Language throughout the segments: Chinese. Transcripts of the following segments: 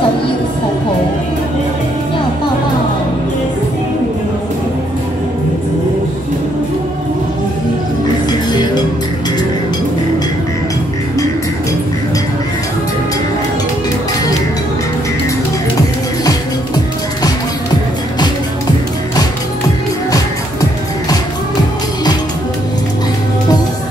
首要好好。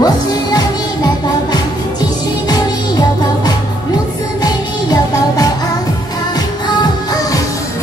我只要你来抱抱，继续努力要抱抱，如此美丽要抱抱啊啊啊啊！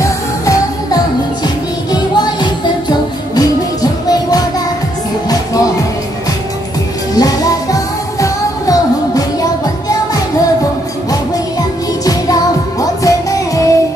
咚咚咚，请你给我一分钟，你会成为我的 super boy。啦啦咚咚咚，不要关掉麦克风，我会让你知道我最美。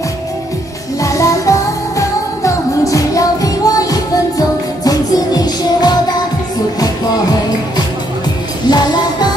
啦啦咚咚咚，只要给我一分钟，从此你是我的 super boy。啦啦啦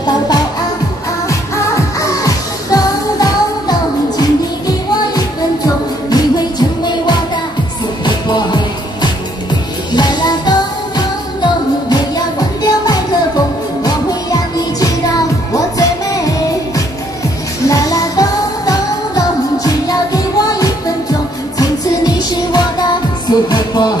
super boy.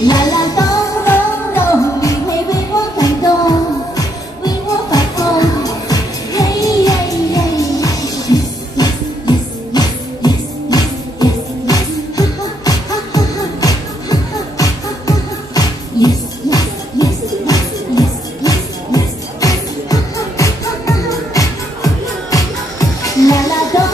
La la.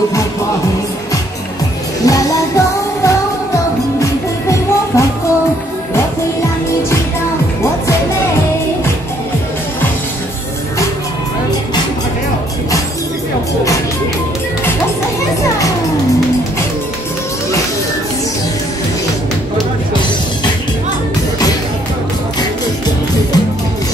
will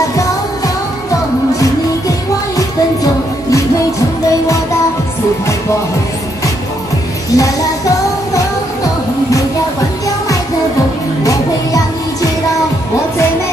啦啦咚咚咚，请你给我一分钟，你会成为我的 superboy。啦啦咚咚咚，不要关掉麦克风，我会让你知道我最美。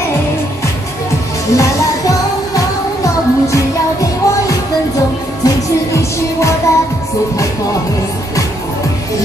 啦啦咚咚咚，只要给我一分钟，才知你是我的 superboy。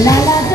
啦啦。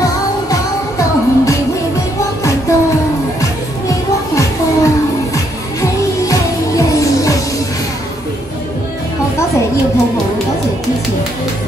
要透过多谢支持。